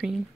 cream.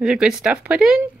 Is there good stuff put in?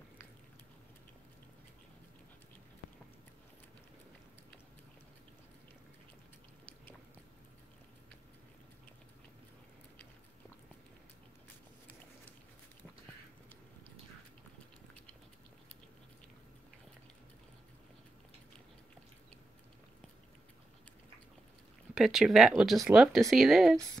Bet your vet will just love to see this.